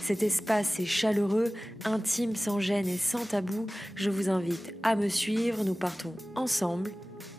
Cet espace est chaleureux, intime, sans gêne et sans tabou. Je vous invite à me suivre. Nous partons ensemble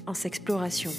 en s'exploration.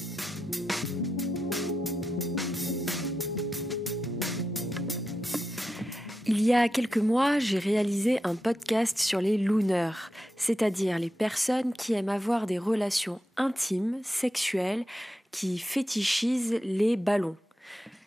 Il y a quelques mois, j'ai réalisé un podcast sur les looners, c'est-à-dire les personnes qui aiment avoir des relations intimes, sexuelles, qui fétichisent les ballons.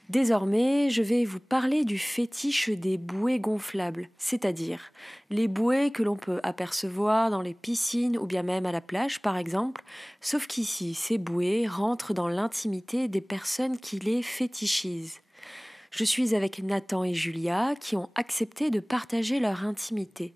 Désormais, je vais vous parler du fétiche des bouées gonflables, c'est-à-dire les bouées que l'on peut apercevoir dans les piscines ou bien même à la plage par exemple, sauf qu'ici, ces bouées rentrent dans l'intimité des personnes qui les fétichisent. Je suis avec Nathan et Julia qui ont accepté de partager leur intimité.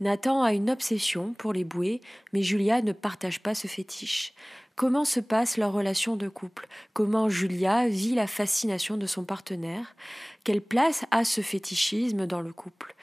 Nathan a une obsession pour les bouées, mais Julia ne partage pas ce fétiche. Comment se passe leur relation de couple? Comment Julia vit la fascination de son partenaire? Quelle place a ce fétichisme dans le couple?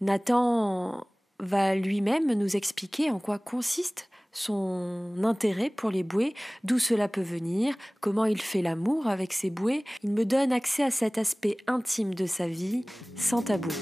Nathan va lui-même nous expliquer en quoi consiste son intérêt pour les bouées, d'où cela peut venir, comment il fait l'amour avec ses bouées. Il me donne accès à cet aspect intime de sa vie, sans tabou.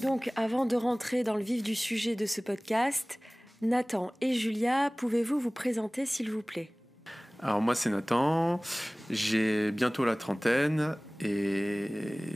Donc avant de rentrer dans le vif du sujet de ce podcast, Nathan et Julia, pouvez-vous vous présenter s'il vous plaît? Alors moi c'est Nathan, j'ai bientôt la trentaine et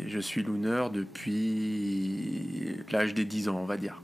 je suis looner depuis l'âge des 10 ans on va dire.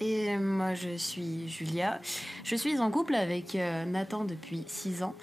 Et moi je suis Julia, je suis en couple avec euh, Nathan depuis 6 ans.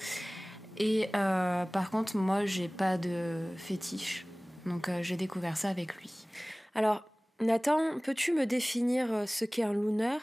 Et euh, par contre moi j'ai pas de fétiche. Donc euh, j'ai découvert ça avec lui. Alors Nathan, peux-tu me définir ce qu'est un looner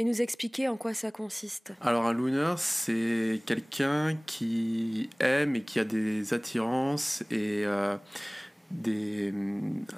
et nous expliquer en quoi ça consiste Alors un looner, c'est quelqu'un qui aime et qui a des attirances et euh, des...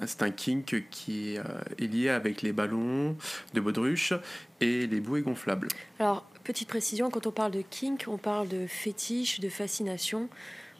C'est un kink qui euh, est lié avec les ballons de baudruche et les bouées gonflables. Alors, petite précision, quand on parle de kink, on parle de fétiche, de fascination.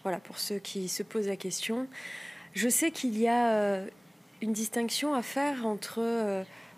Voilà, pour ceux qui se posent la question. Je sais qu'il y a euh, une distinction à faire entre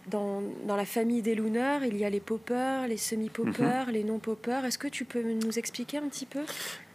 dans, dans, la famille des looners, il y a les poppers, les semi-poppers, mhm. les non-poppers. Est-ce que tu peux nous expliquer un petit peu?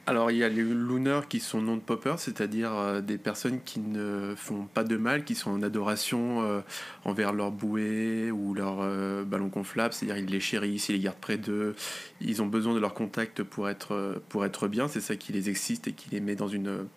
Alors il y a les looners qui sont non-poppers, c'est-à-dire euh, des personnes qui ne font pas de mal, qui sont en adoration euh, envers leur bouée ou leur euh, ballon gonflable, c'est-à-dire ils les chérissent, ils les gardent près d'eux, ils ont besoin de leur contact pour être, pour être bien, c'est ça qui les excite et qui les met dans une,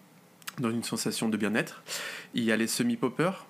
dans une sensation de bien-être. Il y a les semi-poppers,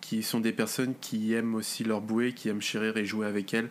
qui sont des personnes qui aiment aussi leur bouée, qui aiment chérir et jouer avec elles.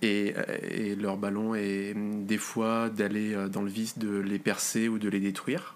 Et, et leur ballon est des fois d'aller euh, dans le vice de les percer ou de les détruire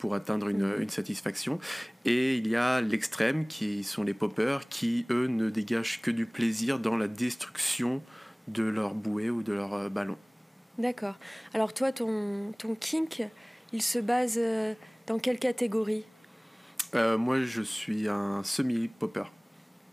pour atteindre une, mhm. une satisfaction. Et il y a l'extrême qui sont les poppers qui, eux, ne dégagent que du plaisir dans la destruction de leur bouée ou de leur euh, ballon. D'accord. Alors toi, ton, ton kink, il se base euh, dans quelle catégorie? Euh, moi, je suis un semi-popper.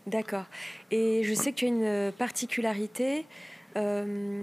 D'accord. Et je sais que tu as une particularité. Euh,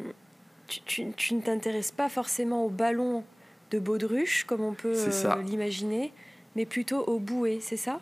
tu, ne t'intéresses pas forcément au ballon de baudruche, comme on peut euh, l'imaginer, mais plutôt au bouée, c'est ça?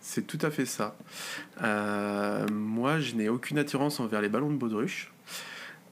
C'est tout à fait ça. moi, je n'ai aucune attirance envers les ballons de baudruche.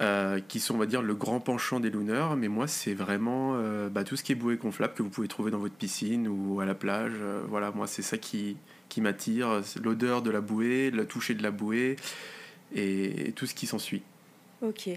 Euh, qui sont, on va dire, le grand penchant des looners. Mais moi, c'est vraiment euh, bah, tout ce qui est bouée gonflable que vous pouvez trouver dans votre piscine ou à la plage. Euh, voilà, moi, c'est ça qui, qui m'attire. L'odeur de la bouée, le toucher de la bouée et, tout ce qui s'ensuit. Ok.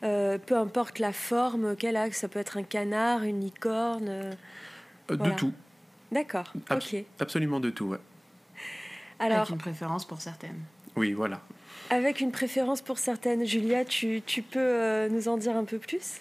peu importe la forme qu'elle a, ça peut être un canard, une licorne. De tout. D'accord. ok. Absolument de tout, ouais. Alors, Avec une préférence pour certaines. Oui, voilà. Avec une préférence pour certaines. Julia, tu, tu peux euh, nous en dire un peu plus?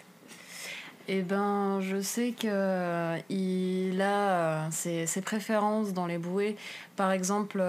Eh ben, je sais qu'il euh, il a euh, ses, ses, préférences dans les bouées. Par exemple,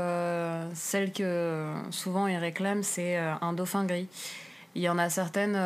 celle que souvent il réclame, c'est un dauphin gris. Il y en a certaines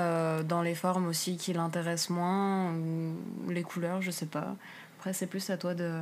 dans les formes aussi qui l'intéressent moins, ou les couleurs, je sais pas. Après, c'est plus à toi de.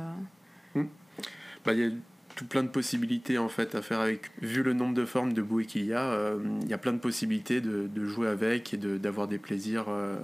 Bah, y a tout plein de possibilités en fait à faire avec. Vu le nombre de formes de bouées qu'il y a, euh, il y a plein de possibilités de, de jouer avec et d'avoir des plaisirs euh,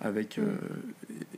avec. Mm. euh,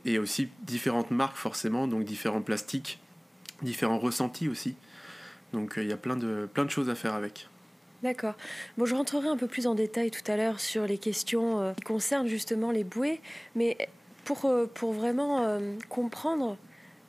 et aussi différentes marques forcément, donc différents plastiques, différents ressentis aussi. Donc il y a plein de, plein de choses à faire avec. D'accord. Bon, je rentrerai un peu plus en détail tout à l'heure sur les questions qui concernent justement les bouées, mais pour, pour vraiment comprendre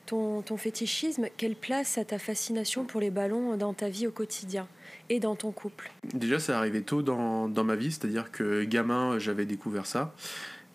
ton, fétichisme, quelle place a ta fascination pour les ballons dans ta vie au quotidien et dans ton couple? Déjà, ça arrivé tôt dans, dans ma vie, c'est-à-dire que gamin, j'avais découvert ça.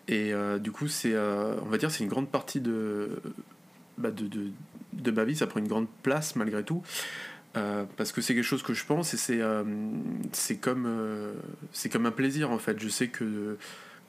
Et euh, du coup, c'est, euh, on va dire, c'est une grande partie de, bah, de, de, de ma vie, ça prend une grande place malgré tout. Euh, parce que c'est quelque chose que je pense et c'est c'est comme, c'est comme un plaisir en fait. Je sais que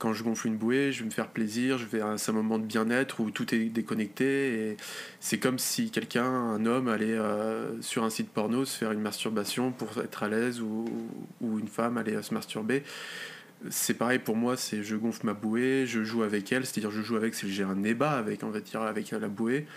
quand je gonfle une bouée, je vais me faire plaisir, je vais c'est un moment de bien-être où tout est déconnecté et c'est comme si quelqu'un, un homme, allait euh, sur un site porno se faire une masturbation pour être à l'aise ou, une femme allait se masturber. C'est pareil pour moi, c'est je gonfle ma bouée, je joue avec elle, c'est-à-dire je joue avec, j'ai un débat avec, on va dire, avec la bouée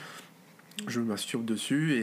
je me masturbe dessus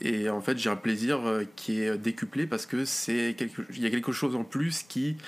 et, en fait j'ai un plaisir euh, qui est décuplé parce que c'est il y a quelque chose en plus qui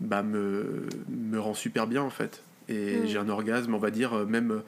bah, me, me rend super bien en fait et Mm. j'ai un orgasme on va dire euh, même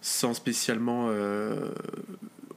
sans spécialement euh,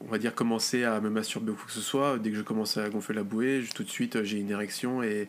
on va dire commencer à me masturber ou quoi que ce soit dès que je commence à gonfler la bouée je- tout de suite j'ai une érection et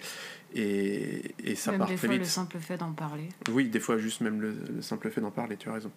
et, et ça Même part des très fois, vite le simple fait d'en parler. oui des fois juste même le, le simple fait d'en parler tu as raison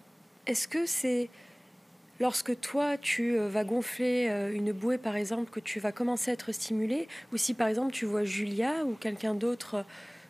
Est-ce que c'est lorsque toi tu euh, vas gonfler une bouée par exemple que tu vas commencer à être stimulé ou si par exemple tu vois Julia ou quelqu'un d'autre euh,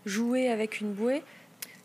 jouer avec une bouée,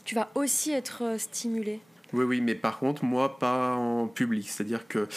tu vas aussi être euh, stimulé Oui, oui, mais par contre, moi, pas en public. C'est-à-dire que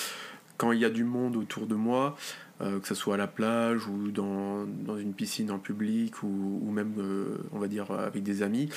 quand il y a du monde autour de moi, euh, que ce soit à la plage ou dans, dans une piscine en public ou, même, euh, on va dire, avec des amis,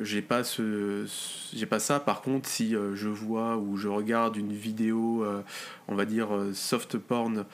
j'ai pas ce, j'ai pas ça. Par contre, si je vois ou je regarde une vidéo, on va dire, soft porn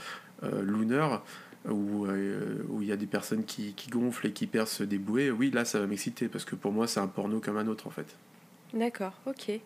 lunar, où euh, où il y a des personnes qui, qui gonflent et qui percent des bouées, oui, là, ça va m'exciter parce que pour moi, c'est un porno comme un autre, en fait. D'accord, ok.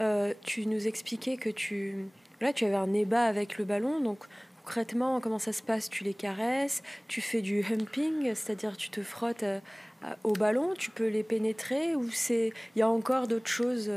Euh, tu nous expliquais que tu, là, tu avais un ébat avec le ballon, donc concrètement, comment ça se passe? Tu les caresses, tu fais du humping, c'est-à-dire tu te frottes euh, au ballon, tu peux les pénétrer, ou c'est, il y a encore d'autres choses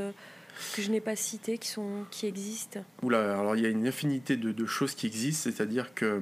que je n'ai pas citées qui sont, qui existent? Oula, alors il y a une infinité de, de choses qui existent, c'est-à-dire que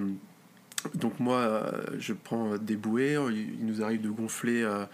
donc moi euh, je prends des bouées, il nous arrive de gonfler euh,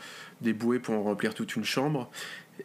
des bouées pour en remplir toute une chambre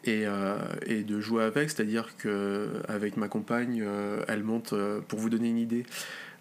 et, euh, et de jouer avec, c'est-à-dire que avec ma compagne, euh, elle monte, euh, pour vous donner une idée,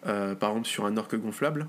euh, par exemple sur un orque gonflable,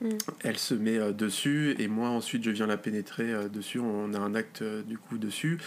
Mm. elle se met euh, dessus et moi ensuite je viens la pénétrer euh, dessus, on a un acte euh, du coup dessus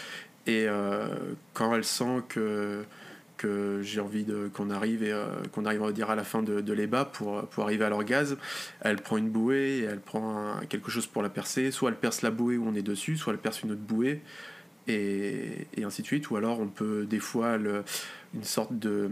et euh, quand elle sent que que j'ai envie de qu'on arrive et euh, qu'on arrive dire à la fin de, de pour, pour arriver à l'orgasme. Elle prend une bouée et elle prend quelque chose pour la percer. Soit elle perce la bouée où on est dessus soit elle perce une autre bouée et, et ainsi de suite. Ou alors on peut des fois une sorte de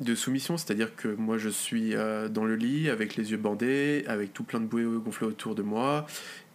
de soumission, c'est-à-dire que moi je suis euh, dans le lit avec les yeux bandés, avec tout plein de bouées gonflées autour de moi,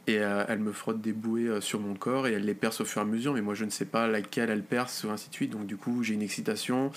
et euh, elle me frotte des bouées euh, sur mon corps et elle les perce au fur et à mesure, mais moi je ne sais pas laquelle elle perce, ou ainsi de suite, donc du coup j'ai une excitation.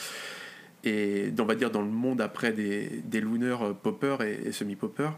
Et on va dire dans le monde après des, des looners euh, popper et, et semi-popper,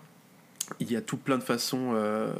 il y a tout plein de façons euh,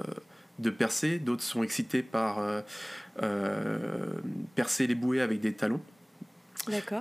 de percer, d'autres sont excités par percer les bouées avec des talons.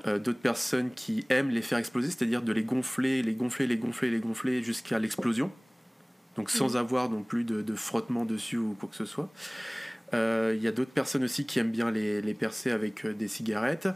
Euh, d'autres personnes qui aiment les faire exploser, c'est-à-dire de les gonfler, les gonfler, les gonfler, les gonfler jusqu'à l'explosion. Donc sans Mhm. avoir non plus de, de frottement dessus ou quoi que ce soit. Euh, Il y a d'autres personnes aussi qui aiment bien les, les percer avec euh, des cigarettes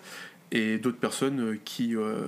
et d'autres personnes euh, qui euh,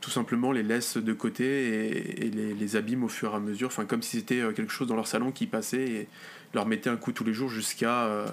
tout simplement les laissent de côté et, et les, les abîment au fur et à mesure, enfin comme si c'était quelque chose dans leur salon qui passait et leur mettait un coup tous les jours jusqu'à euh,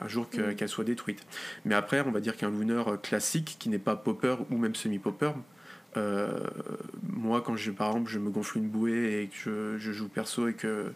un jour Mhm. qu'elle soit détruite. Mais après, on va dire qu'un looner classique qui n'est pas popper ou même semi-popper, euh, moi quand je, par exemple je me gonfle une bouée et que je, joue perso et que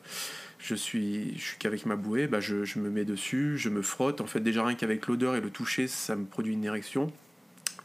je suis, je suis qu'avec ma bouée, bah je, me mets dessus, je me frotte. En fait, déjà rien qu'avec l'odeur et le toucher, ça me produit une érection.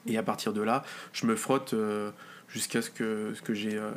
Et à partir de là, je me frotte euh, jusqu'à ce que, ce que j'ai euh,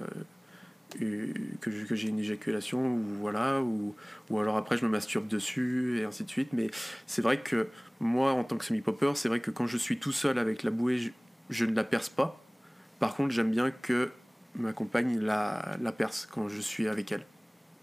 eu- que, j'ai une éjaculation ou voilà ou, ou alors après je me masturbe dessus et ainsi de suite. Mais c'est vrai que moi, en tant que semi-popper, c'est vrai que quand je suis tout seul avec la bouée, je ne la perce pas. Par contre, j'aime bien que ma compagne la, la perce quand je suis avec elle.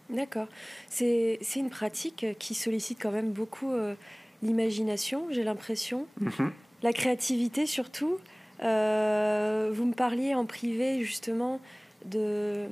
D'accord. C'est une pratique qui sollicite quand même beaucoup euh, l'imagination, j'ai l'impression. Mhm. La créativité surtout. Euh, vous me parliez en privé justement de,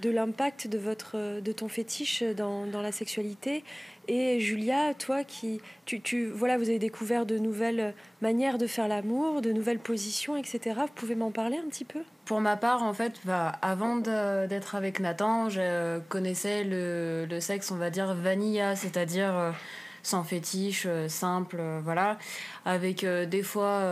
de l'impact de, votre, de ton fétiche dans, dans, la sexualité. Et Julia, toi qui. Tu, tu, voilà, vous avez découvert de nouvelles manières de faire l'amour, de nouvelles positions, etc. Vous pouvez m'en parler un petit peu? Pour ma part, en fait, bah, avant d'être avec Nathan, je connaissais le, le, sexe, on va dire, vanilla, c'est-à-dire. Sans fétiche, euh, simple, euh, voilà, avec euh, des fois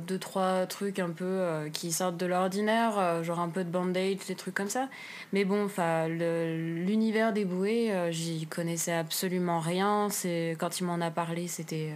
deux, trois trucs un peu qui sortent de l'ordinaire, genre un peu de bandage, des trucs comme ça. Mais bon, enfin, l'univers des bouées, j'y connaissais absolument rien. C'est Quand il m'en a parlé, c'était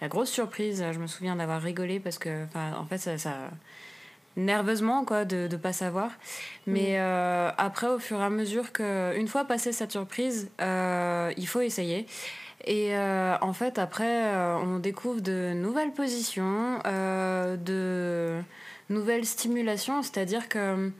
la grosse surprise. Je me souviens d'avoir rigolé parce que, en fait, ça, ça nerveusement quoi de ne pas savoir mais après au fur et à mesure que une fois passé cette surprise il faut essayer et euh, en fait, après, euh, on découvre de nouvelles positions, euh, de nouvelles stimulations, c'est-à-dire que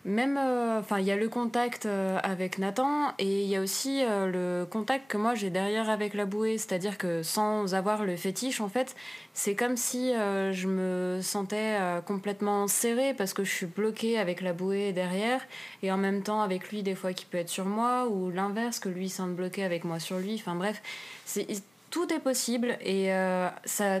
même, enfin, il y a le contact avec Nathan et il y a aussi le contact que moi j'ai derrière avec la bouée, c'est-à-dire que sans avoir le fétiche, en fait, c'est comme si je me sentais complètement serrée parce que je suis bloquée avec la bouée derrière et en même temps avec lui des fois qui peut être sur moi ou l'inverse que lui sente bloqué avec moi sur lui. Enfin bref, c'est tout est possible et euh, ça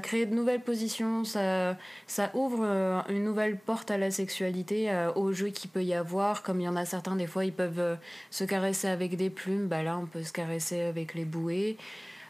crée de nouvelles positions, ça, ça ouvre euh, une nouvelle porte à la sexualité, euh, au jeu qu'il peut y avoir. Comme il y en a certains, des fois, ils peuvent se caresser avec des plumes, bah là, on peut se caresser avec les bouées.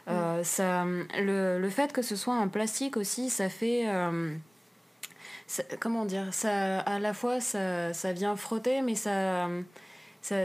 Mm. ça, le, le, fait que ce soit un plastique aussi, ça fait. comment dire ça, À la fois, ça, ça vient frotter, mais ça, ça,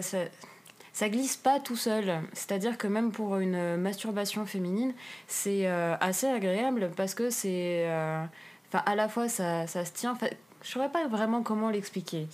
ça glisse pas tout seul. C'est-à-dire que même pour une masturbation féminine, c'est euh, assez agréable parce que c'est. Euh, enfin, à la fois, ça, ça se tient. Je saurais pas vraiment comment l'expliquer.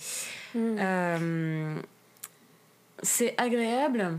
Hmm. Euh, c'est agréable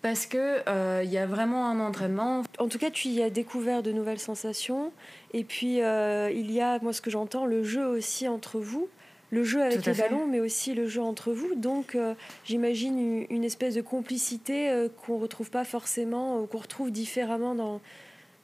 parce que il y a vraiment un entraînement. En tout cas, tu y as découvert de nouvelles sensations. Et puis, il y a, moi, ce que j'entends, le jeu aussi entre vous le jeu avec les ballons, mais aussi le jeu entre vous. Donc, euh, j'imagine une, espèce de complicité euh, qu'on retrouve pas forcément, ou qu'on retrouve différemment dans,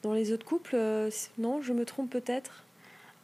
dans les autres couples. Euh, non, je me trompe peut-être?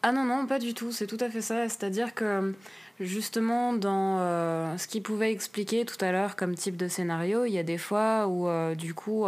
Ah non, non, pas du tout. C'est tout à fait ça. C'est-à-dire que justement, dans ce qu'il pouvait expliquer tout à l'heure comme type de scénario, il y a des fois où, du coup,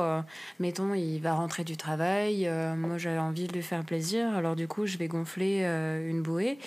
mettons, il va rentrer du travail. moi, j'avais envie de lui faire plaisir. Alors, du coup, je vais gonfler une bouée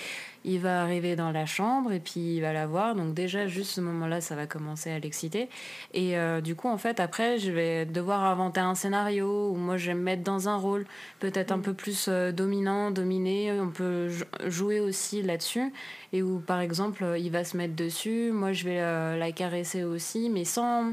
il va arriver dans la chambre et puis il va la voir. Donc déjà, juste ce moment-là, ça va commencer à l'exciter. Et euh, du coup, en fait, après, je vais devoir inventer un scénario où moi, je vais me mettre dans un rôle peut-être un mm. peu plus euh, dominant, dominé. On peut jouer aussi là-dessus. Et où, par exemple, il va se mettre dessus. Moi, je vais euh, la caresser aussi, mais sans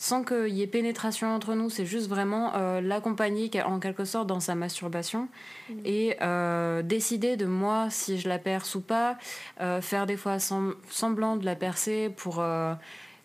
sans qu'il y ait pénétration entre nous, c'est juste vraiment euh, l'accompagner en quelque sorte dans sa masturbation mm. et euh, décider de moi si je la perce ou pas, euh, faire des fois semblant de la percer pour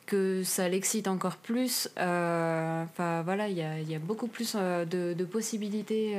que ça l'excite encore plus. Enfin voilà, il y a, y a, beaucoup plus de, de, possibilités.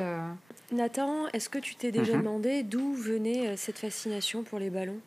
Nathan, est-ce que tu t'es déjà mm-hmm. demandé d'où venait cette fascination pour les ballons?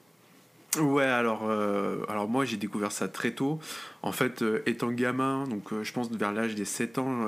Ouais, alors, euh, alors moi j'ai découvert ça très tôt. En fait, euh, étant gamin, donc euh, je pense vers l'âge des 7 ans,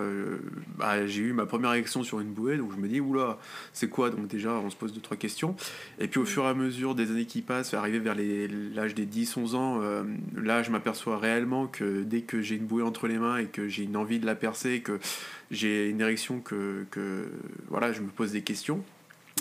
bah, j'ai eu ma première érection sur une bouée, donc je me dis, oula, c'est quoi? Donc déjà, on se pose deux, trois questions. Et puis au fur et à mesure des années qui passent, arriver vers l'âge des 10-11 ans, là je m'aperçois réellement que dès que j'ai une bouée entre les mains et que j'ai une envie de la percer, que j'ai une érection, que, que voilà, je me pose des questions.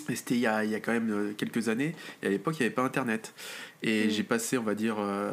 Et c'était il, y a, il y a quand même quelques années, et à l'époque il n'y avait pas internet. Et mm. j'ai passé, on va dire, euh,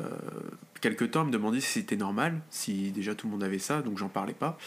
quelques temps à me demander si c'était normal, si déjà tout le monde avait ça, donc j'en parlais pas.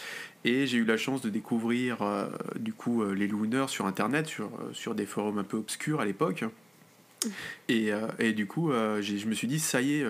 Et j'ai eu la chance de découvrir euh, du coup euh, les looners sur internet, sur, sur des forums un peu obscurs à l'époque. Mm. Et, et, du coup, je me suis dit, ça y est,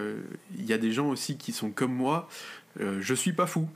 il y a des gens aussi qui sont comme moi, je suis pas fou.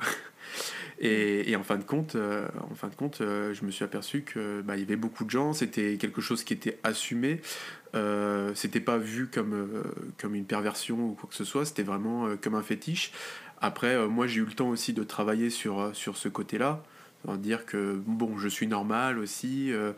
Et, et, en fin de compte, en fin de compte je me suis aperçu qu'il bah, y avait beaucoup de gens, c'était quelque chose qui était assumé. Euh, c'était pas vu comme, euh, comme une perversion ou quoi que ce soit, c'était vraiment euh, comme un fétiche. Après, moi j'ai eu le temps aussi de travailler sur, sur ce côté-là, dire que bon, je suis normal aussi, euh,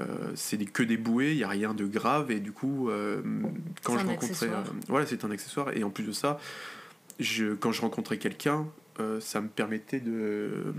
euh, c'est que des bouées, il n'y a rien de grave, et du coup, euh, quand je rencontrais. voilà, c'est un accessoire, et en plus de ça, je, quand je rencontrais quelqu'un, ça me permettait de.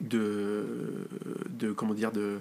de. de comment dire, de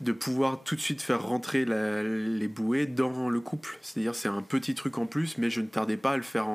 de pouvoir tout de suite faire rentrer les bouées dans le couple. C'est-à-dire c'est un petit truc en plus, mais je ne tardais pas à le faire,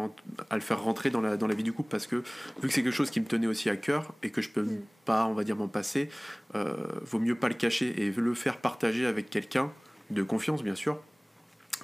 à le faire rentrer dans la, dans la vie du couple parce que vu que c'est quelque chose qui me tenait aussi à cœur et que je peux mm. pas, on va dire, m'en passer, euh, vaut mieux pas le cacher et le faire partager avec quelqu'un de confiance, bien sûr.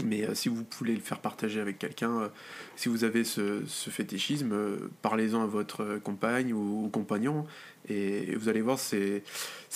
Mais euh, si vous voulez le faire partager avec quelqu'un, euh, si vous avez ce, fétichisme, parlez-en à votre compagne ou, compagnon et vous allez voir, c'est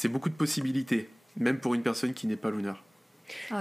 beaucoup de possibilités même pour une personne qui n'est pas l'honneur.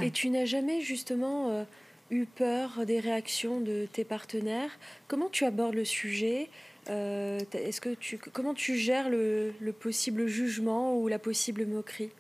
Et tu n'as jamais justement euh, eu peur des réactions de tes partenaires? Comment tu abordes le sujet? Euh, Est-ce que tu comment tu gères le, le, possible jugement ou la possible moquerie?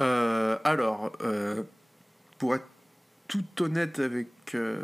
Euh, Alors, pour être tout honnête avec, euh,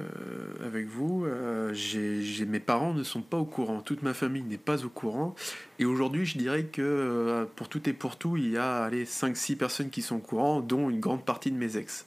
avec vous, euh, j'ai, mes parents ne sont pas au courant, toute ma famille n'est pas au courant. Et aujourd'hui, je dirais que euh, pour tout et pour tout, il y a 5-6 personnes qui sont au courant, dont une grande partie de mes ex.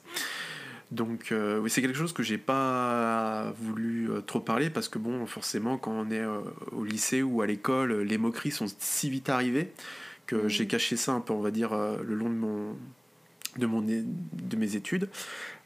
Donc oui, c'est quelque chose que j'ai pas voulu trop parler parce que bon, forcément, quand on est au lycée ou à l'école, les moqueries sont si vite arrivées que j'ai caché ça un peu, on va dire, le long de mon de, mon, de mes études.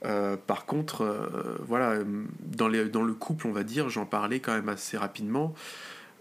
Euh, par contre, euh, voilà, dans, les, dans le couple, on va dire, j'en parlais quand même assez rapidement.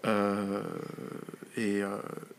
Euh, et,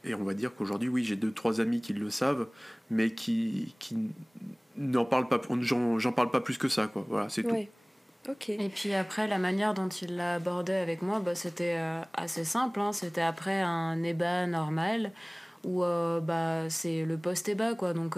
et, on va dire qu'aujourd'hui, oui, j'ai deux, trois amis qui le savent, mais qui, qui n'en parlent pas, j'en parle pas plus que ça, quoi. Voilà, c'est tout. Et puis après, la manière dont il l'a abordé avec moi, bah, c'était assez simple. Hein. C'était après un ébat normal où bah, c'est le post-ébat, quoi. Donc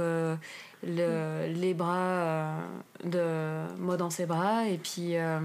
le, les bras euh, de moi dans ses bras et puis euh,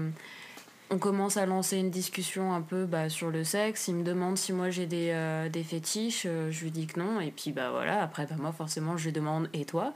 on commence à lancer une discussion un peu bah, sur le sexe. Il me demande si moi j'ai des, euh, des fétiches. je lui dis que non. Et puis bah voilà, après bah, moi forcément je lui demande et toi?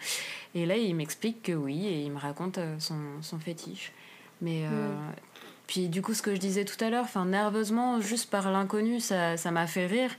Et là il m'explique que oui et il me raconte son, son fétiche. Mais puis du coup ce que je disais tout à l'heure, nerveusement, juste par l'inconnu, ça m'a fait rire.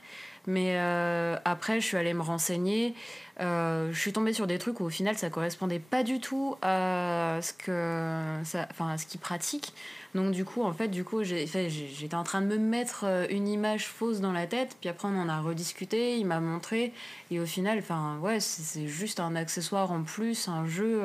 Mais euh, après, je suis allée me renseigner. Euh, je suis tombée sur des trucs où au final, ça correspondait pas du tout à ce que, ça, enfin, ce qu'ils pratiquent. Donc du coup, en fait, du coup, j'étais en train de me mettre euh, une image fausse dans la tête. Puis après, on en a rediscuté. Il m'a montré. Et au final, enfin, ouais, c'est juste un accessoire en plus, un jeu.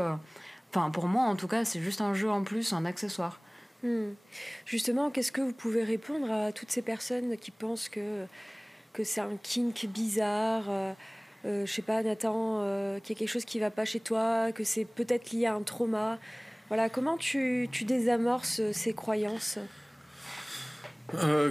Enfin, pour moi, en tout cas, c'est juste un jeu en plus, un accessoire. Hmm. Justement, qu'est-ce que vous pouvez répondre à toutes ces personnes qui pensent que que c'est un kink bizarre, euh, euh, je sais pas, Nathan, euh, qu'il y a quelque chose qui va pas chez toi, que c'est peut-être lié à un trauma. Voilà, comment tu, tu désamorces ces croyances?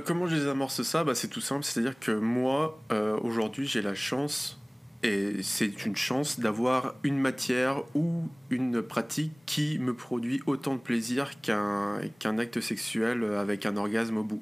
Comment je désamorce ça? Bah, C'est tout simple, c'est-à-dire que moi, aujourd'hui, j'ai la chance, et c'est une chance, d'avoir une matière ou une pratique qui me produit autant de plaisir qu'un qu'un acte sexuel avec un orgasme au bout.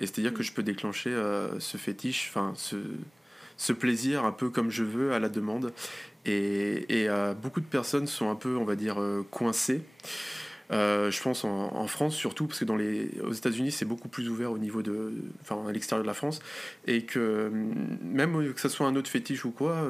Et c'est-à-dire que je peux déclencher euh, ce fétiche, enfin ce, plaisir un peu comme je veux à la demande. Et, euh, beaucoup de personnes sont un peu, on va dire, euh, coincées. je pense en, en, France surtout, parce que dans les, aux États-Unis, c'est beaucoup plus ouvert au niveau de. Enfin, à l'extérieur de la France. Et que même que ce soit un autre fétiche ou quoi,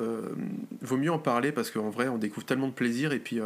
vaut mieux en parler parce qu'en vrai, on découvre tellement de plaisir. Et puis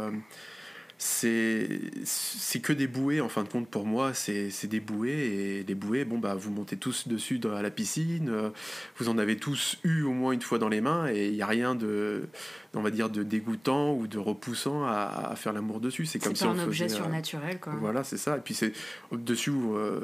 c'est que des bouées en fin de compte pour moi c'est des bouées. Et les bouées bon bah vous montez tous dessus dans, à la piscine euh, vous en avez tous eu au moins une fois dans les mains et il n'y a rien de on va dire de dégoûtant ou de repoussant à, à faire l'amour dessus. C'est comme si un objet euh, surnaturel quoi. voilà c'est ça. Et puis c'est dessus euh,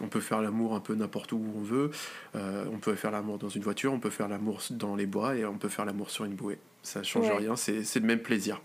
on peut faire l'amour un peu n'importe où on veut. On peut faire l'amour dans une voiture on peut faire l'amour dans les bois et on peut faire l'amour sur une bouée. Ça change rien c'est le même plaisir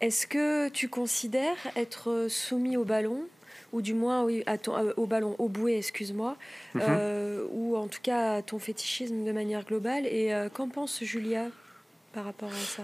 est-ce que tu considères être soumis au ballon, ou du moins oui, à ton, euh, au ballon, au bouée, excuse-moi, mhm. euh, ou en tout cas à ton fétichisme de manière globale Et euh, qu'en pense Julia par rapport à ça?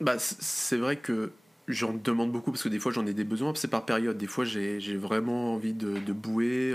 Bah, C'est vrai que j'en demande beaucoup parce que des fois j'en ai des besoins, c'est par période. Des fois j'ai vraiment envie de, de bouer,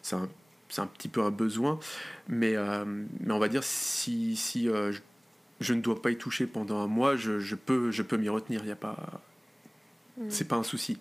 c'est un, un, petit peu un besoin, mais, mais on va dire si, si je ne dois pas y toucher pendant un mois, je, je peux, je peux m'y retenir. Il y a pas, hmm. c'est pas un souci.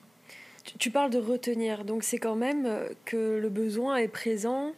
Tu, parles de retenir, donc c'est quand même que le besoin est présent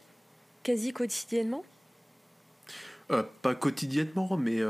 quasi quotidiennement? Pas quotidiennement, mais,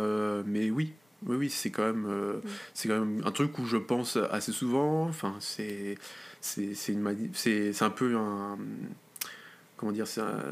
mais oui. Oui, oui, c'est quand, même, mm. c'est quand même un truc où je pense assez souvent. Enfin, c'est, c'est, c'est, une, c'est, c'est un peu un. Comment dire C'est un,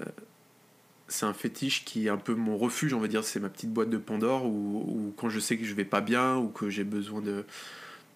c'est un fétiche qui est un peu mon refuge, on va dire. C'est ma petite boîte de Pandore où, quand je sais que je vais pas bien ou que j'ai besoin de,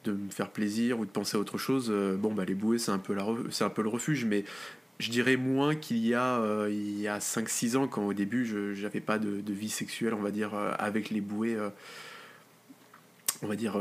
de me faire plaisir ou de penser à autre chose, euh, bon, bah, les bouées, c'est un, peu la, c'est un peu le refuge. Mais je dirais moins qu'il y a, euh, il y a 5-6 ans, quand au début, je n'avais pas de, vie sexuelle, on va dire, euh, avec les bouées. on va dire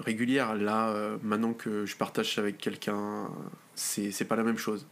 régulière. Là, maintenant que je partage avec quelqu'un, c'est, c'est pas la même chose.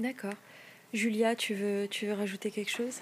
D'accord. Julia, tu veux, tu veux rajouter quelque chose?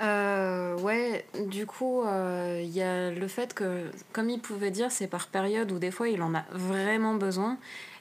Euh, ouais, du coup, il euh, y a le fait que, comme il pouvait dire, c'est par période où des fois il en a vraiment besoin.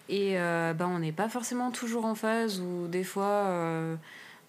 Et euh, bah, on n'est pas forcément toujours en phase, ou des fois,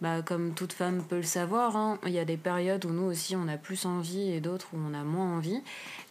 bah, comme toute femme peut le savoir, hein, il y a des périodes où nous aussi on a plus envie et d'autres où on a moins envie.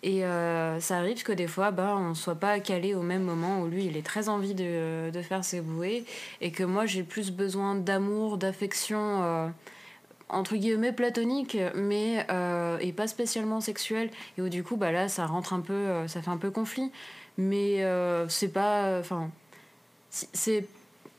Et euh, ça arrive que des fois, bah, on ne soit pas calé au même moment où lui, il est très envie de, de faire ses bouées et que moi, j'ai plus besoin d'amour, d'affection, euh, entre guillemets platonique, mais euh, et pas spécialement sexuel. Et où du coup, bah, là, ça rentre un peu, ça fait un peu conflit. Mais c'est pas. Enfin. C'est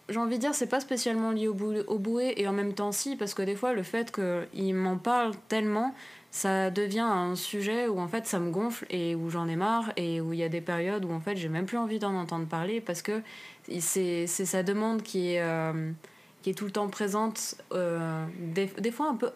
j'ai envie de dire, c'est pas spécialement lié au, au bouée, et en même temps si, parce que des fois, le fait qu'il m'en parle tellement, ça devient un sujet où en fait ça me gonfle et où j'en ai marre et où il y a des périodes où en fait j'ai même plus envie d'en entendre parler parce que c'est sa demande qui est, euh, qui est tout le temps présente, euh, des, des, fois un peu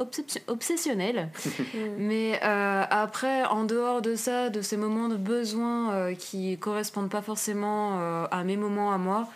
obsessionnelle. Mais euh, après, en dehors de ça, de ces moments de besoin qui correspondent pas forcément à mes moments à moi,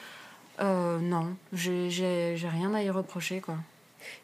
non, j'ai rien à y reprocher quoi.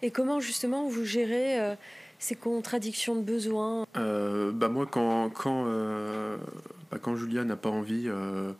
Et comment justement vous gérez ces contradictions de besoins? Euh, bah Moi, quand, quand, euh, bah quand Julia n'a pas envie, euh,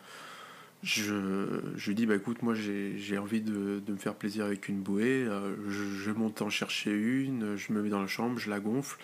je, je lui dis bah, écoute, moi j'ai envie de, de, me faire plaisir avec une bouée. Je, je, monte en chercher une, je me mets dans la chambre, je la gonfle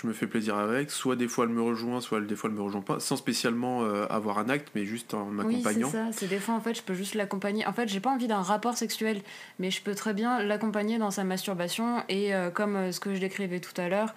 je me fais plaisir avec. Soit des fois elle me rejoint, soit des fois elle me rejoint pas, sans spécialement euh, avoir un acte, mais juste en m'accompagnant. Oui, c'est ça. C'est des fois en fait je peux juste l'accompagner. En fait, j'ai pas envie d'un rapport sexuel, mais je peux très bien l'accompagner dans sa masturbation et euh, comme euh, ce que je décrivais tout à l'heure,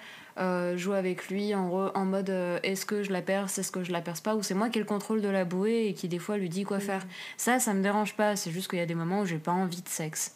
jouer avec lui en, en mode est-ce que je la perce, est-ce que je la perce pas, ou c'est moi qui ai le contrôle de la bouée et qui des fois lui dit quoi faire. Ça, ça me dérange pas. C'est juste qu'il y a des moments où j'ai pas envie de sexe.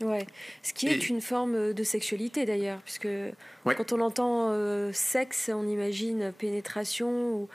Ouais, ce qui est une forme euh, de sexualité d'ailleurs, puisque quand on entend euh, sexe, on imagine pénétration ou,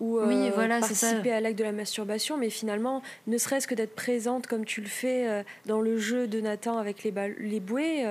ou oui, euh, voilà, participer à l'acte de la masturbation, mais finalement, ne serait-ce que d'être présente comme tu le fais dans le jeu de Nathan avec les, les bouées.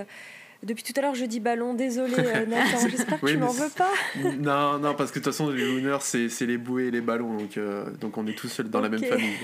depuis tout à l'heure, je dis ballon, désolé Nathan, j'espère que tu m'en veux pas. non, non, parce que de toute façon, les looners, c'est les bouées et les ballons, donc, donc on est tous seuls dans la même famille.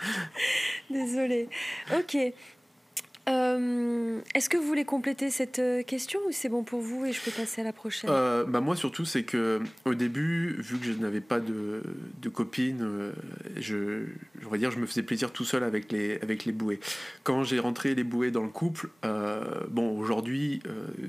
désolé. Ok. Euh, est-ce que vous voulez compléter cette euh, question ou c'est bon pour vous et je peux passer à la prochaine? Euh, bah Moi surtout c'est que au début, vu que je n'avais pas de, de copine, je, je, dire, je me faisais plaisir tout seul avec les, avec les bouées. Quand j'ai rentré les bouées dans le couple, bon aujourd'hui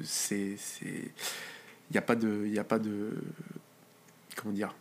c'est... Il n'y a pas de... Y a pas de comment dire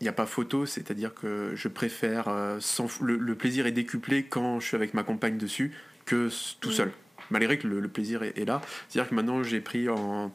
il n'y a pas photo, c'est-à-dire que je préfère, sans, le, le, plaisir est décuplé quand je suis avec ma compagne dessus que tout seul. Malgré que le, plaisir est, là. C'est-à-dire que maintenant j'ai pris en,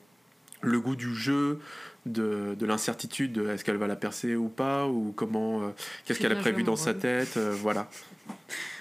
le goût du jeu, de, de l'incertitude, est-ce qu'elle va la percer ou pas, ou comment, euh, qu'est-ce qu'elle a prévu dans sa tête, euh, voilà.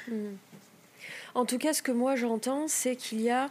Hmm. En tout cas, ce que moi j'entends, c'est qu'il y a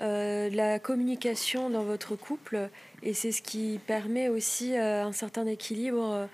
euh, la communication dans votre couple, et c'est ce qui permet aussi un certain équilibre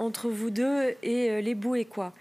entre vous deux et les bouées, quoi.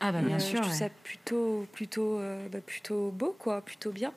Ah bah bien euh, sûr. Je trouve ça plutôt, plutôt, euh, bah, plutôt beau, quoi, plutôt bien.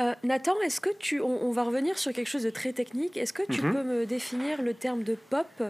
Euh, Nathan, est-ce que tu, on, va revenir sur quelque chose de très technique. Est-ce que tu mhm. peux me définir le terme de pop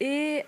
et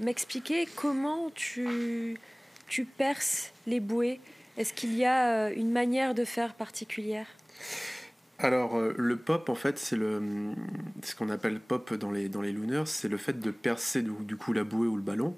m'expliquer comment tu, tu perces les bouées? Est-ce qu'il y a une manière de faire particulière? Alors, le pop, en fait, c'est le, ce qu'on appelle pop dans les, dans les looners, c'est le fait de percer du, du, coup la bouée ou le ballon.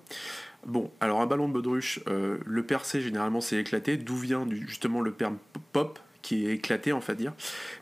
Bon, alors un ballon de baudruche, euh, le percé généralement c'est éclaté, d'où vient justement le terme pop qui est éclaté on va dire.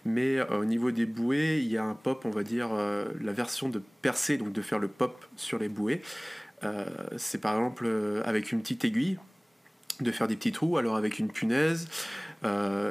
Mais euh, au niveau des bouées, il y a un pop, on va dire, euh, la version de percer, donc de faire le pop sur les bouées. c'est par exemple avec une petite aiguille. de faire des petits trous, alors avec une punaise.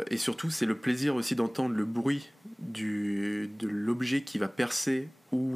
Et surtout, c'est le plaisir aussi d'entendre le bruit de l'objet qui va percer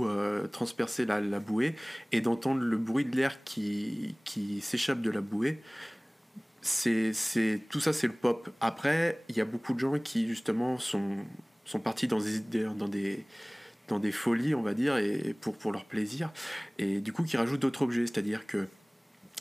euh, transpercer la, la, bouée et d'entendre le bruit de l'air qui, qui s'échappe de la bouée. C'est, c'est, tout ça, c'est le pop. Après, il y a beaucoup de gens qui, justement, sont, sont partis dans des, dans des, dans des folies, on va dire, et pour, pour leur plaisir. Et du coup, qui rajoutent d'autres objets. C'est-à-dire que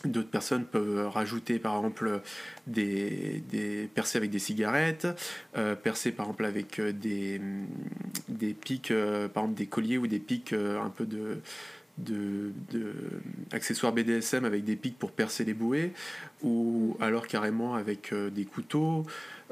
D'autres personnes peuvent rajouter par exemple des, percées avec des cigarettes, euh, percer par exemple avec euh, des, des pics, euh, par exemple des colliers ou des pics un peu de, accessoires BDSM avec des pics pour percer les bouées, ou alors carrément avec des couteaux.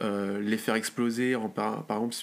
Euh, les faire exploser en, par, par exemple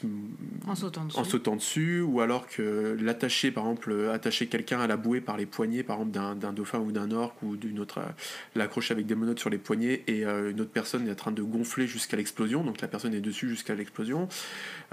en sautant, dessus. en sautant dessus ou alors que l'attacher par exemple attacher quelqu'un à la bouée par les poignets par exemple d'un dauphin ou d'un orque ou d'une autre euh, l'accrocher avec des menottes sur les poignets et euh, une autre personne est en train de gonfler jusqu'à l'explosion donc la personne est dessus jusqu'à l'explosion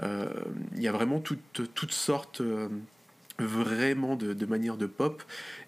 il y a vraiment toutes toutes sortes vraiment de, de manières de pop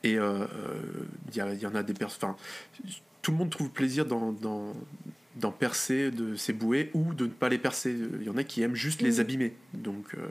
et il y, y, en a des personnes tout le monde trouve plaisir dans, dans d'en percer de ces bouées ou de ne pas les percer. Il y en a qui aiment juste les abîmer. Donc, euh,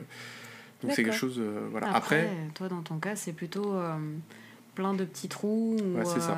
donc c'est quelque chose. Euh, voilà. Après, toi, dans ton cas, c'est plutôt euh, plein de petits trous ou, ouais, ça.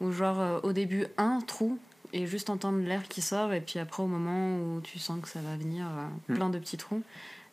ou genre au début un trou et juste entendre l'air qui sort et puis après au moment où tu sens que ça va venir, mm. plein de petits trous.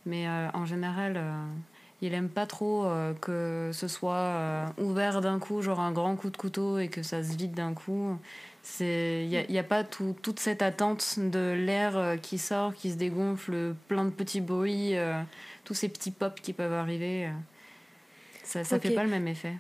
Mais en général il aime pas trop que ce soit ouvert d'un coup, genre un grand coup de couteau et que ça se vide d'un coup. Il n'y a, y a, pas tout, toute cette attente de l'air euh, qui sort, qui se dégonfle, plein de petits bruits, euh, tous ces petits pops qui peuvent arriver. Euh. ça ne okay. fait pas le même effet.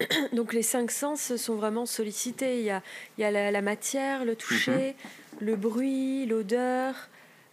Donc les cinq sens sont vraiment sollicités. Il y a, y a la, la, matière, le toucher, mm -hmm. le bruit, l'odeur,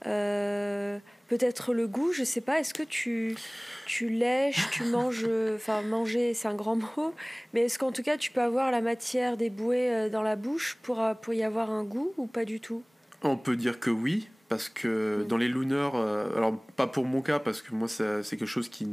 euh, peut-être le goût, je sais pas. Est-ce que tu, tu lèches, tu manges, enfin manger c'est un grand mot, mais est-ce qu'en tout cas tu peux avoir la matière des bouées euh, dans la bouche pour, euh, pour y avoir un goût ou pas du tout? On peut dire que oui, parce que mmh. dans les looners, euh, alors pas pour mon cas, parce que moi c'est quelque chose qui...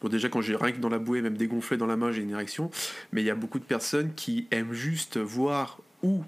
Bon déjà quand j'ai rien que dans la bouée, même dégonflé dans la main, j'ai une érection, mais il y a beaucoup de personnes qui aiment juste voir où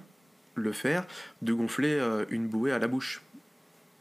le faire, de gonfler une bouée à la bouche.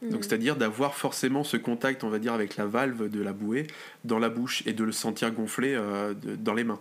Donc, c'est-à-dire d'avoir forcément ce contact, on va dire, avec la valve de la bouée dans la bouche et de le sentir gonfler euh, de, dans les mains.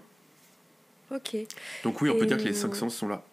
Ok. Donc, oui, on et peut dire que les cinq sens sont là.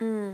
Mmh.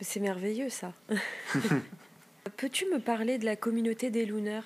C'est merveilleux, ça. Peux-tu me parler de la communauté des Looners?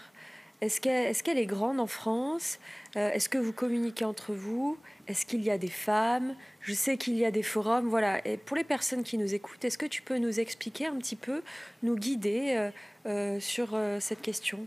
Est-ce qu'elle est, est, grande en France? Euh, Est-ce que vous communiquez entre vous? Est-ce qu'il y a des femmes? Je sais qu'il y a des forums. Voilà. Et pour les personnes qui nous écoutent, est-ce que tu peux nous expliquer un petit peu, nous guider euh, euh, sur cette question?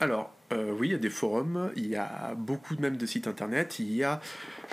Alors, euh, oui, il y a des forums, il y a beaucoup même de sites internet, il y a,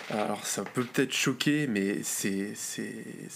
alors ça peut peut-être choquer, mais c'est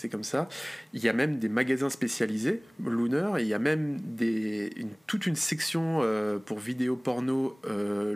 comme ça, il y a même des magasins spécialisés, Looner, il y a même des, une, toute une section euh, pour vidéos porno euh,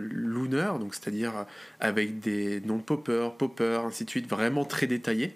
donc c'est-à-dire avec des noms popper, popper, ainsi de suite, vraiment très détaillés.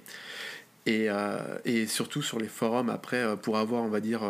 Et, euh, et, surtout sur les forums après pour avoir on va dire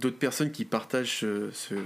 d'autres personnes qui partagent ce,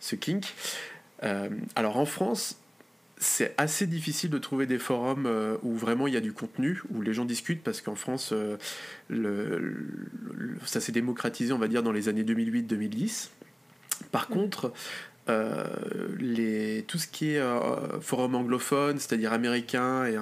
ce kink euh, alors en France c'est assez difficile de trouver des forums où vraiment il y a du contenu où les gens discutent parce qu'en France le, le, ça s'est démocratisé on va dire dans les années 2008-2010 par mmh. contre euh, tout ce qui est euh, forum anglophone, c'est-à-dire américain et,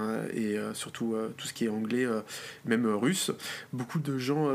euh, surtout tout ce qui est anglais, même russe, beaucoup de gens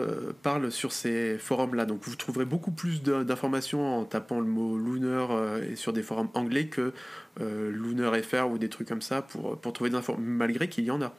parlent sur ces forums-là. Donc vous trouverez beaucoup plus d'informations en tapant le mot Lunar et sur des forums anglais que Lunar ou des trucs comme ça pour, trouver des infos, malgré qu'il y en a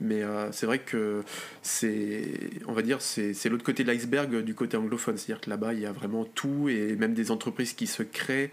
mais euh, c'est vrai que c'est on va dire c'est l'autre côté de l'iceberg du côté anglophone. C'est à dire que là-bas il y a vraiment tout et même des entreprises qui se créent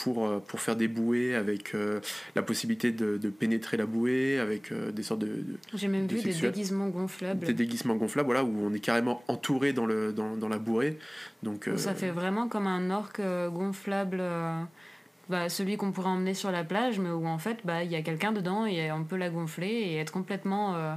pour, euh, pour faire des bouées avec euh, la possibilité de, de, pénétrer la bouée avec euh, des sortes de, de j'ai même de vu des déguisements gonflables. Des déguisements gonflables voilà où on est carrément entouré dans, le, dans, dans la bouée. Donc ça fait vraiment comme un orque gonflable bah, celui qu'on pourrait emmener sur la plage, mais où en fait, bah, il y a quelqu'un dedans et on peut la gonfler et être complètement euh,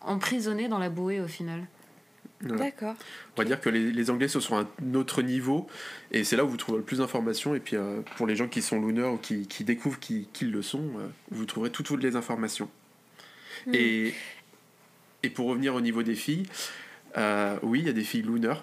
emprisonné dans la bouée au final. Voilà. D'accord. On va dire que les, les, Anglais sont sur un autre niveau et c'est là où vous trouverez le plus d'informations. Et puis euh, pour les gens qui sont looners ou qui, qui découvrent qu'ils qui le sont, euh, vous trouverez toutes, toutes les informations. Mmh. Et, et pour revenir au niveau des filles, euh, oui, il y a des filles looners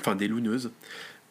enfin des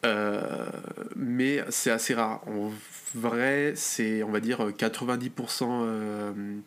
louneuses. mais c'est assez rare. En vrai, c'est, on va dire, 90%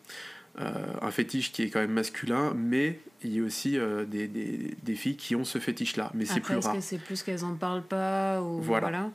un fétiche qui est quand même masculin, mais il y a aussi des, des, des, filles qui ont ce fétiche-là. Mais c'est plus rare. Est-ce que c'est plus qu'elles n'en parlent pas ou voilà.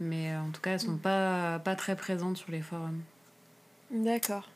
Mais en tout cas, elles sont pas, pas très présentes sur les forums. D'accord.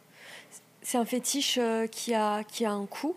C'est un fétiche euh, qui, a, qui a un coût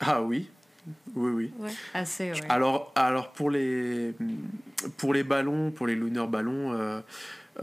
Ah oui, oui, oui. Assez, Alors, alors pour, les, pour les ballons, pour les lunar ballons, euh,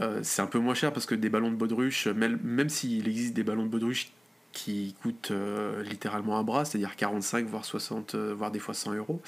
euh, c'est un peu moins cher parce que des ballons de baudruche, même, même s'il existe des ballons de baudruche qui coûtent euh, littéralement un bras, c'est-à-dire 45 voire 60 euh, voire des fois 100 euros.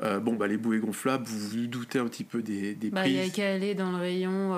Bon bah les bouées gonflables, vous vous doutez un petit peu des, des bah, prix. Il y a qu'à aller dans le rayon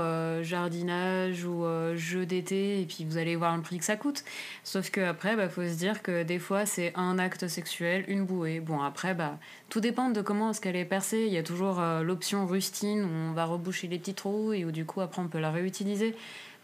jardinage ou jeux d'été et puis vous allez voir le prix que ça coûte. Sauf que après bah faut se dire que des fois c'est un acte sexuel, une bouée. Bon après bah tout dépend de comment est-ce qu'elle est percée. Il y a toujours l'option rustine où on va reboucher les petits trous et où du coup après on peut la réutiliser.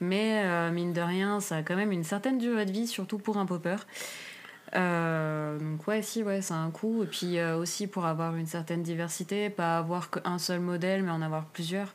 Mais euh, mine de rien, ça a quand même une certaine durée de vie, surtout pour un popper. Euh, donc ouais, si, ouais, c'est un coût. Et puis euh, aussi pour avoir une certaine diversité, pas avoir qu'un seul modèle, mais en avoir plusieurs.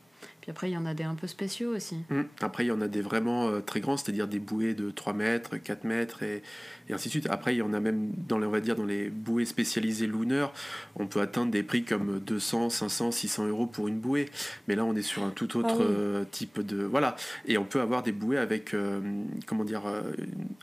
Puis après, il y en a des un peu spéciaux aussi. Mmh. Après, il y en a des vraiment très grands, c'est-à-dire des bouées de 3 mètres, 4 mètres et, et ainsi de suite. Après, il y en a même dans les, on va dire, dans les bouées spécialisées Lunar, on peut atteindre des prix comme 200, 500, 600 euros pour une bouée. Mais là, on est sur un tout autre ah euh, type de. Voilà. Et on peut avoir des bouées avec, euh, comment dire, euh,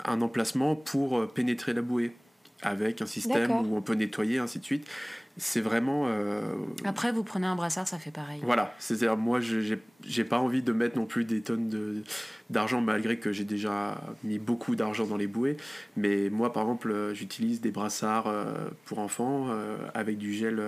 un emplacement pour pénétrer la bouée avec un système où on peut nettoyer, ainsi de suite c'est vraiment. Euh, Après, vous prenez un brassard, ça fait pareil. Voilà, c'est-à-dire moi, j'ai pas envie de mettre non plus des tonnes d'argent, malgré que j'ai déjà mis beaucoup d'argent dans les bouées. Mais moi, par exemple, euh, j'utilise des brassards euh, pour enfants avec du gel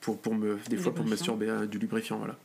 pour, pour me, des fois pour masturber du lubrifiant. Voilà.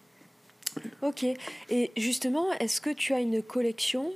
Ok, et justement, est-ce que tu as une collection?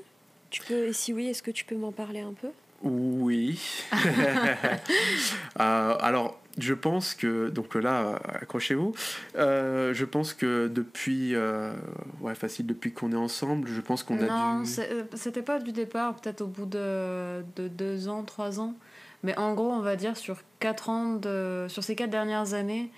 Tu peux, et si oui, est-ce que tu peux m'en parler un peu? Oui. alors, je pense que, donc là, accrochez-vous, euh, je pense que depuis, euh, ouais, facile, depuis qu'on est ensemble, je pense qu'on a. Non, euh, c'était pas du départ, peut-être au bout de, de deux ans, trois ans. Mais en gros, on va dire sur quatre ans, de, sur ces quatre dernières années,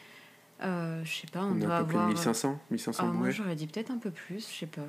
je sais pas, on, on doit avoir... 1500, 1500 ah, Moi, j'aurais dit peut-être un peu plus, je sais pas.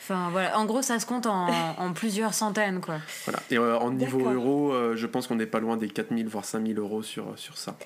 Enfin, voilà. En gros, ça se compte en, en plusieurs centaines, quoi. Voilà. Et euh, en niveau euro, euh, je pense qu'on n'est pas loin des 4000 voire 5000 euros sur, sur ça.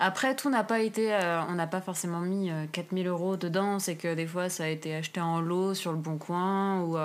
Après, tout n'a pas été. Euh, on n'a pas forcément mis 4000 euros dedans. C'est que des fois, ça a été acheté en lot sur le bon coin. Ou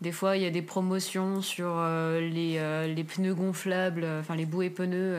des fois, il y a des promotions sur les, les pneus gonflables, enfin les bouées pneus.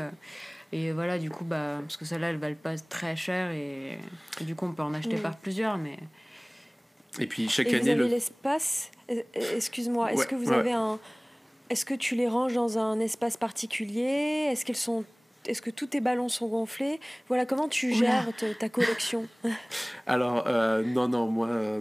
et voilà, du coup, bah, parce que celles-là, elles valent pas très cher. Et, du coup, on peut en acheter par plusieurs. Mais et puis chaque année. Vous avez l'espace. Excuse-moi. Est-ce que vous avez un. Est-ce que tu les ranges dans un espace particulier? Est-ce qu'elles sont est-ce que tous tes ballons sont gonflés? Voilà, comment tu gères ta, collection? Alors, euh, non, non, moi, euh,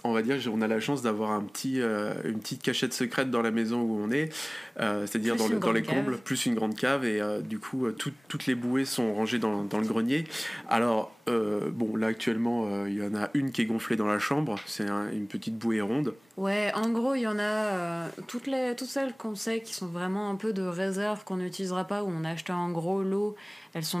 on va dire, on a la chance d'avoir un petit, euh, une petite cachette secrète dans la maison où on est, c'est-à-dire dans, le, dans les combles, plus une grande cave, et du coup, toutes les bouées sont rangées dans, dans le grenier. Alors, bon, là, actuellement, il y en a une qui est gonflée dans la chambre, c'est une petite bouée ronde. Ouais, en gros, il y en a toutes, les, toutes celles qu'on sait qui sont vraiment un peu de réserve qu'on n'utilisera pas, où on a acheté en gros lot, elles sont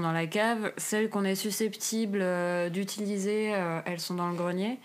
dans la cave. Celles qu'on est susceptible euh, d'utiliser, euh, elles sont dans le grenier.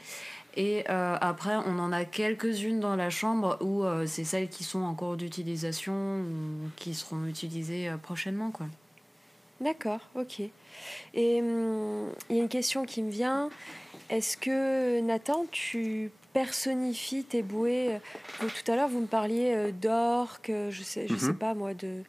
Et euh, après, on en a quelques-unes dans la chambre où c'est celles qui sont en cours d'utilisation ou qui seront utilisées prochainement. quoi. D'accord, ok. Et hum, il y a une question qui me vient. Est-ce que, Nathan, tu personnifies tes bouées Tout à l'heure, vous me parliez d'orques, je sais, je sais mhm. pas moi, de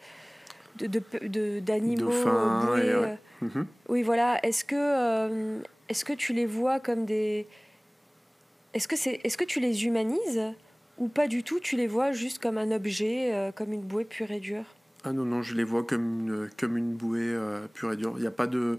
d'animaux de, euh, mhm. Oui, voilà. Est-ce que, euh, est-ce que tu les vois comme des... Est-ce que, c'est, est-ce que tu les humanises ou pas du tout? Tu les vois juste comme un objet, euh, comme une bouée pure et dure? Ah non, non, je les vois comme une, comme une bouée pure et dure. Il n'y a pas de...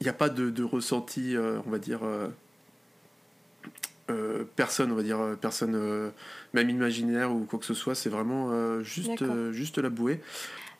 Il n'y a pas de, de ressenti, on va dire... personne, on va dire, personne, même imaginaire ou quoi que ce soit, c'est vraiment juste, juste la bouée.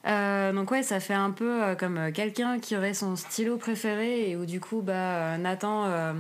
Euh, donc ouais, ça fait un peu euh, comme euh, quelqu'un qui aurait son stylo préféré et où du coup, bah, Nathan,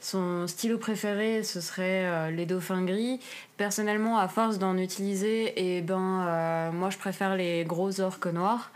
son stylo préféré, ce serait les dauphins gris. Personnellement, à force d'en utiliser, et eh ben, moi, je préfère les gros orques noirs.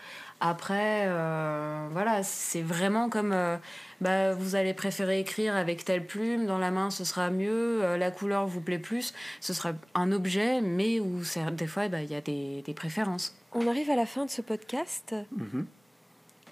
Après, euh, voilà, c'est vraiment comme euh, bah, vous allez préférer écrire avec telle plume, dans la main ce sera mieux, euh, la couleur vous plaît plus, ce sera un objet, mais où des fois bah, il y a des, des, préférences. On arrive à la fin de ce podcast. Mhm.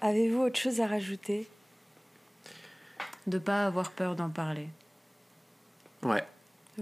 Avez-vous autre chose à rajouter? De pas avoir peur d'en parler. Ouais.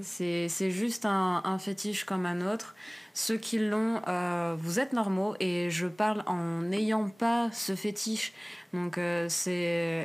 C'est juste un, un, fétiche comme un autre. Ceux qui l'ont, euh, vous êtes normaux et je parle en n'ayant pas ce fétiche donc, euh.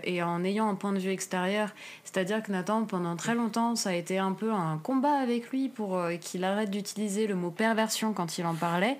Et en ayant un point de vue extérieur, c'est-à-dire que Nathan, pendant très longtemps, ça a été un peu un combat avec lui pour euh, qu'il arrête d'utiliser le mot perversion quand il en parlait.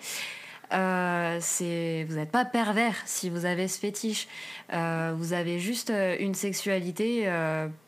vous n'êtes pas pervers si vous avez ce fétiche. vous avez juste une sexualité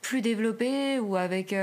plus développée ou avec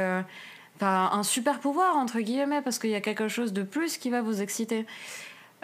un super pouvoir, entre guillemets, parce qu'il y a quelque chose de plus qui va vous exciter.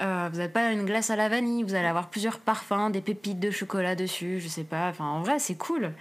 Euh, vous n'avez pas une glace à la vanille, vous allez avoir plusieurs parfums, des pépites de chocolat dessus, je sais pas. Enfin, en vrai, c'est cool.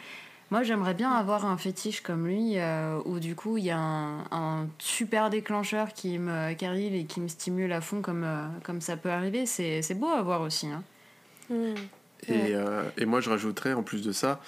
Moi, j'aimerais bien avoir un fétiche comme lui, euh, où du coup, il y a un, super déclencheur qui, me, qui arrive et qui me stimule à fond, comme, euh, comme ça peut arriver. C'est, beau à voir aussi. Hein. Mmh. Et, et, moi, je rajouterais en plus de ça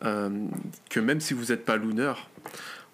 que même si vous n'êtes pas looner,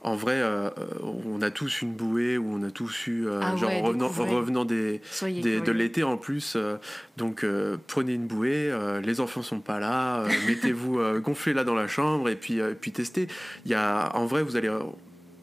en vrai, euh, on a tous une bouée ou on a tous eu, euh, ah genre revenant, revenant des, de l'été en plus. Euh, donc prenez une bouée, les enfants sont pas là, mettez-vous, gonflez-la dans la chambre et puis, puis testez. Il y a, en vrai, vous allez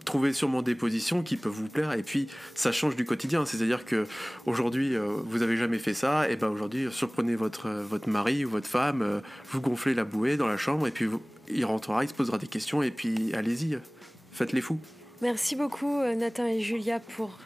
trouver sûrement des positions qui peuvent vous plaire et puis ça change du quotidien. C'est-à-dire que aujourd'hui, vous avez jamais fait ça, et ben aujourd'hui, surprenez votre, votre mari ou votre femme, vous gonflez la bouée dans la chambre et puis il rentrera, il se posera des questions et puis allez-y faites les fous. Merci beaucoup euh, Nathan et Julia pour,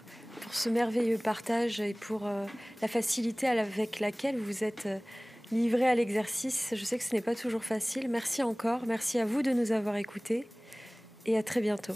pour ce merveilleux partage et pour euh, la facilité avec laquelle vous êtes euh, livrés à l'exercice. Je sais que ce n'est pas toujours facile. Merci encore. Merci à vous de nous avoir écoutés et à très bientôt.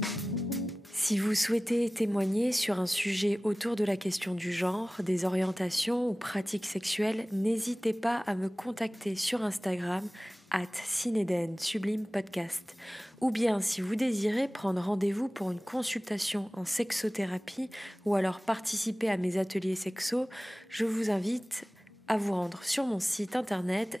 Si vous souhaitez témoigner sur un sujet autour de la question du genre, des orientations ou pratiques sexuelles, n'hésitez pas à me contacter sur Instagram at Cinéden Sublime Podcast. Ou bien si vous désirez prendre rendez-vous pour une consultation en sexothérapie ou alors participer à mes ateliers sexo, je vous invite à vous rendre sur mon site internet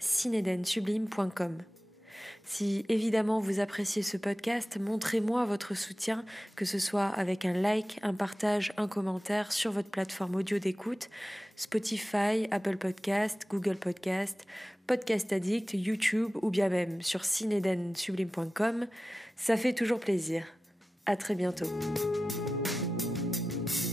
cinedensublime.com. Si évidemment vous appréciez ce podcast, montrez-moi votre soutien, que ce soit avec un like, un partage, un commentaire sur votre plateforme audio d'écoute, Spotify, Apple Podcast, Google Podcast, Podcast Addict, YouTube ou bien même sur cinedensublime.com. Ça fait toujours plaisir. À très bientôt.